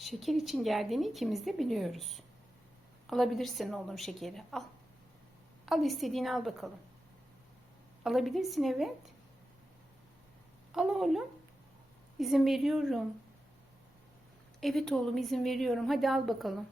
Şeker için geldiğini ikimiz de biliyoruz. Alabilirsin oğlum şekeri. Al. Al istediğini al bakalım. Alabilirsin evet. Al oğlum. İzin veriyorum. Evet oğlum izin veriyorum. Hadi al bakalım.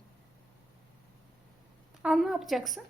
Al ne yapacaksın?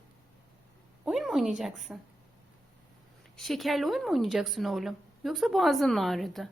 Oyun mu oynayacaksın? Şekerli oyun mu oynayacaksın oğlum? Yoksa boğazın mı ağrıdı?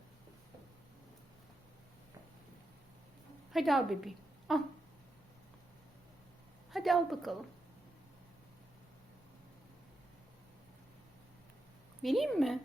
Hadi al bebeğim. Al. Hadi al bakalım. Vereyim mi?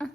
Al.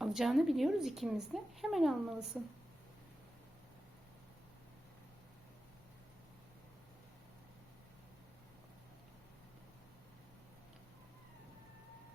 Alacağını biliyoruz ikimiz de. Hemen almalısın.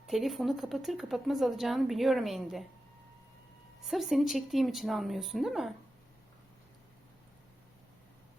Telefonu kapatır kapatmaz alacağını biliyorum Endi. Sırf seni çektiğim için almıyorsun değil mi?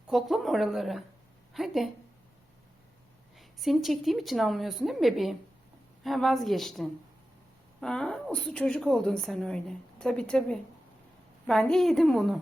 Koklama oraları. Hadi. Seni çektiğim için almıyorsun değil mi bebeğim? Ha vazgeçtin. Aa, uslu çocuk oldun sen öyle. Tabii tabii. Ben de yedim bunu.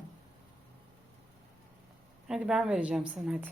Hadi ben vereceğim sana hadi.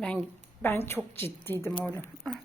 Ben ben çok ciddiydim oğlum. Al.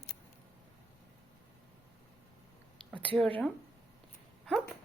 Atıyorum. Hop.